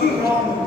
програми,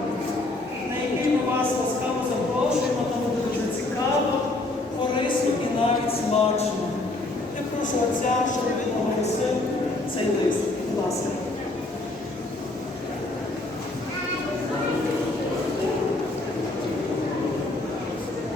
на який ми вас ласкаво запрошуємо, тому буде дуже цікаво, корисно і навіть смачно. Я прошу отця, щоб він оголосив цей лист. Будь ласка.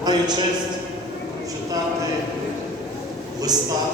Маю честь читати листа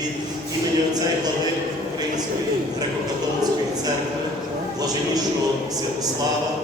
від імені отця і глави Української греко-католицької церкви Блаженнішого Святослава,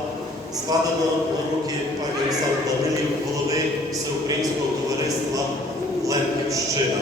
складено на руки пані Олександр Данилів, голови Всеукраїнського товариства Лемківщина,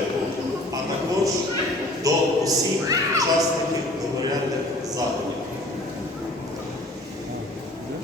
а також до усіх учасників меморіальних заходів.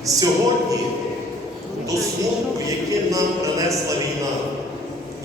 Сьогодні до смутку, який нам принесла війна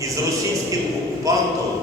із російським окупантом,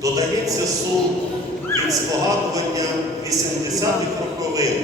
додається сум спогадування 80-х роковин,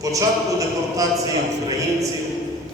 початку депортації українців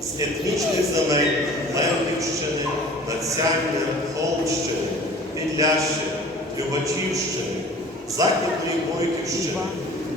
з етнічних земель Лемківщини, Нацяння, Холмщини, Підлящини, Любачівщини, Західної Бойківщини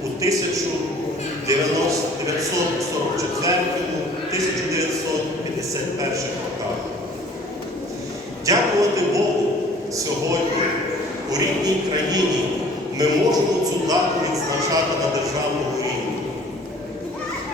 у 1944-1951 роках. Дякувати Богу сьогодні у рідній країні ми можемо цю дату відзначати на державному рівні.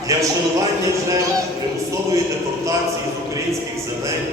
Для вшанування жертв примусової депортації з українських земель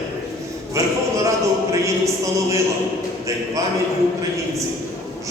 Верховна Рада України встановила День пам'яті українців,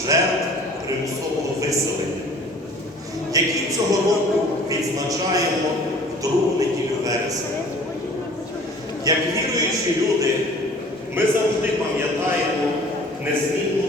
жертв примусового виселення, який цього року відзначаємо в другу неділю вересня. Як віруючі люди, ми завжди пам'ятаємо незмінну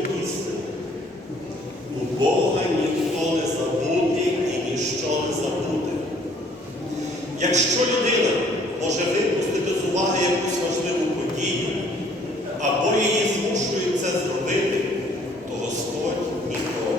Якщо людина може випустити з уваги якусь важливу подію, або її змушують це зробити, то Господь ніколи.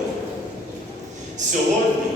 Сьогодні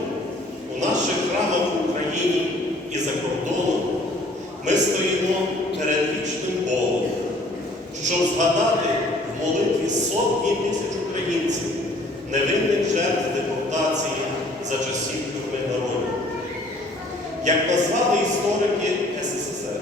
у наших храмах в Україні і за кордоном ми стоїмо перед вічним Богом, щоб згадати в молитві сотні тисяч українців, невинних жертв депортації Як назвали історики СССР,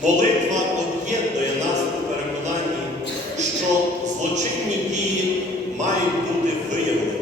молитва об'єднує нас у переконанні, що злочинні дії мають бути виявлені,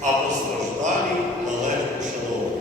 а постраждалі належно вшановані.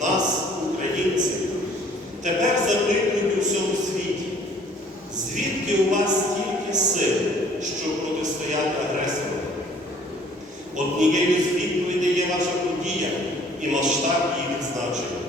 Нас, українців, тепер запитують у всьому світі, звідки у вас стільки сил, щоб протистояти агресору? Однією з і масштаб її відзначення.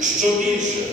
Що більше,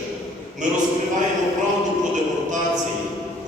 ми розкриваємо правду про депортації,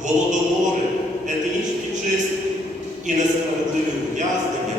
голодомори, етнічні чистки і несправедливі ув'язнення,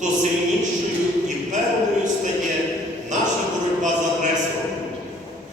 то сильнішою і певною стає наша боротьба з агресором,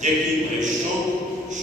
який прийшов,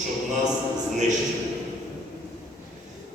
щоб нас знищити.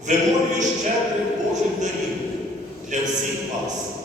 Вимолюю щедрих Божих дарів для всіх вас.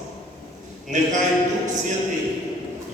Нехай Дух Святий,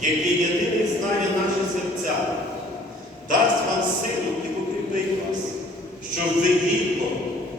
який єдиний знає наші серця, дасть вам силу і укріпить вас, щоб ви гідно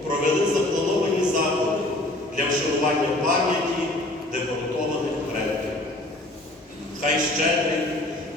провели заплановані заходи для вшанування пам'яті депортованих предків. Хай щедрий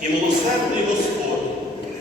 і милосердний Господь,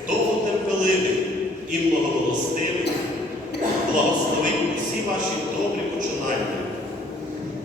довготерпеливий і многомилостивий, благословить усі ваші добрі починання,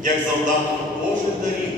як завдаток Божих дарів,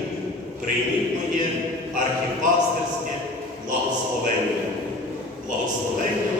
прийміть моє архіпастерське благословення. Благословення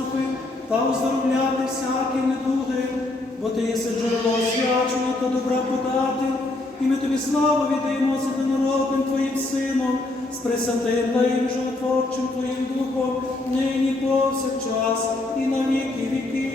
наступи та оздоровляти всякі недуги, бо ти єси джерело освячення та добра подати, і ми тобі славу віддаємо за народним Твоїм Сином, з Пресвятим Твоїм животворчим Твоїм Духом, нині повсякчас і на віки віків.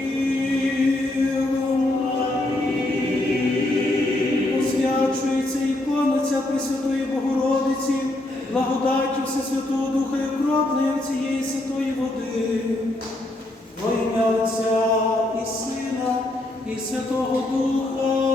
Освячується ікониця Пресвятої Богородиці, благодаттю Всесвятого Духа і окроплення цієї святої води. Во ім'я Отця і Сина, і Святого Духа.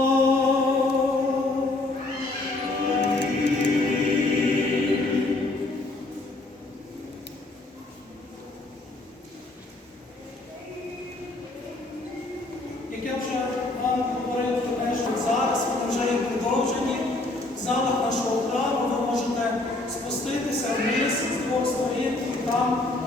Залах нашого храму ви можете спуститися вниз з двох сторін, і там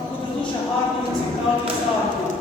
дуже гарний і цікавий захід.